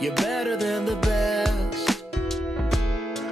You're better than the best.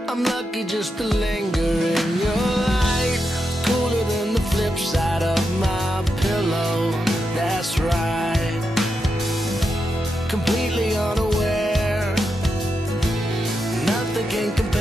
I'm lucky just to linger in your light. Cooler than the flip side of my pillow. That's right. Completely unaware. Nothing can compare.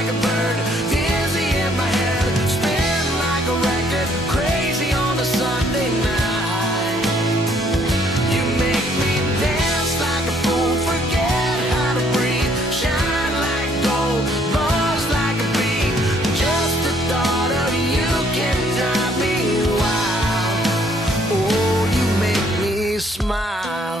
smile.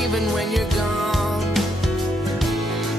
Even when you're gone,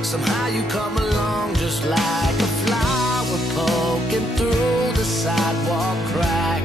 somehow you come along just like a flower poking through the sidewalk crack.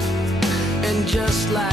And just like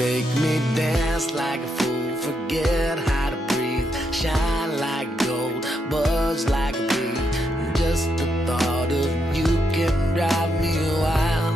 Make me dance like a fool, forget how to breathe, shine like gold, buzz like a bee. Just the thought of you can drive me wild.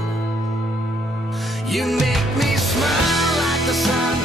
You make me smile like the sun.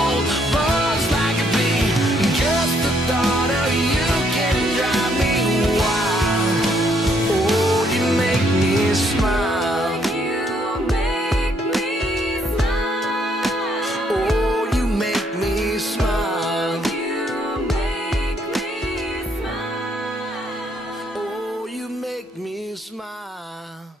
smile.